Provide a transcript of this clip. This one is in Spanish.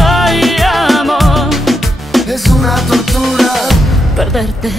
Ay, amor, Es una tortura. perderte.